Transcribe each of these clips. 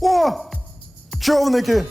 О! Човники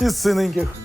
із синеньких.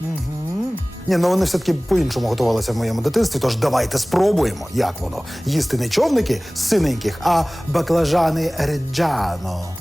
Угу. Ні, ну вони все-таки по-іншому готувалися в моєму дитинстві, тож давайте спробуємо, як воно. Їсти не човники з синеньких, а баклажани реджано.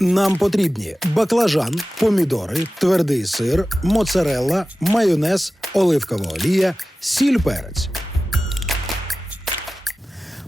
Нам потрібні баклажан, помідори, твердий сир, моцарелла, майонез, оливкова олія, сіль перець.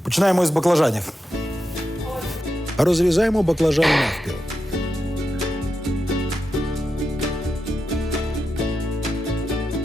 Починаємо із баклажанів. Розрізаємо баклажан навпіл.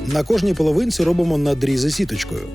На кожній половинці робимо надрізи сіточкою.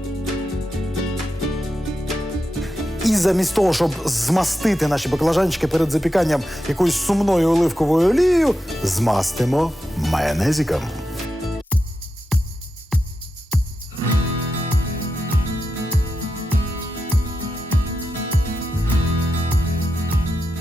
І замість того, щоб змастити наші баклажанчики перед запіканням якоюсь сумною оливковою олією, змастимо майонезиком.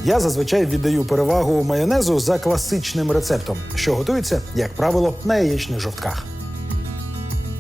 Я зазвичай віддаю перевагу майонезу за класичним рецептом, що готується, як правило, на яєчних жовтках.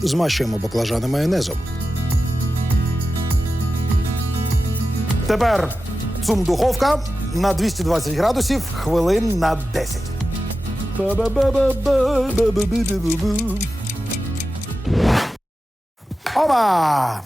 Змащуємо баклажани майонезом. Тепер цум духовка на 220 градусів хвилин на 10. Оба!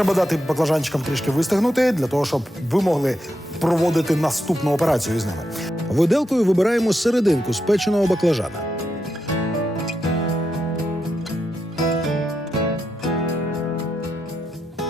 Треба дати баклажанчикам трішки вистигнути для того, щоб ви могли проводити наступну операцію з ними. Виделкою вибираємо серединку спеченого баклажана.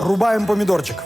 Рубаємо помідорчик.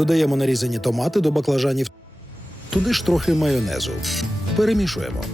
Додаємо нарізані томати до баклажанів. Туди ж трохи майонезу. Перемішуємо.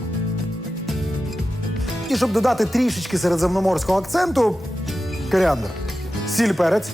І щоб додати трішечки середземноморського акценту, коріандр, сіль перець.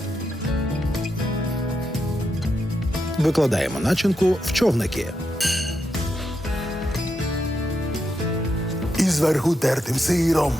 Викладаємо начинку в човники. І зверху тертим сиром.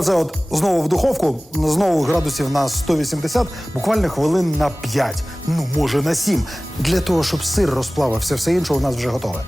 Оце от знову в духовку, знову градусів на 180, буквально хвилин на 5, ну може на 7. Для того, щоб сир розплавився, все інше у нас вже готове.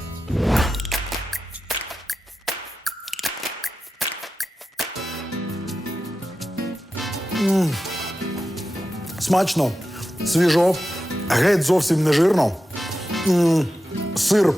М. Смачно, свіжо, геть зовсім не жирно. М. Сир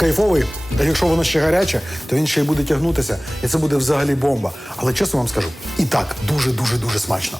кайфовий, та якщо воно ще гаряче, то він ще й буде тягнутися, і це буде взагалі бомба. Але чесно вам скажу, і так дуже дуже дуже смачно.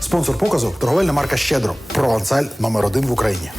Спонсор показу торговельна марка Щедро. Провансаль номер один в Україні.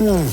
М.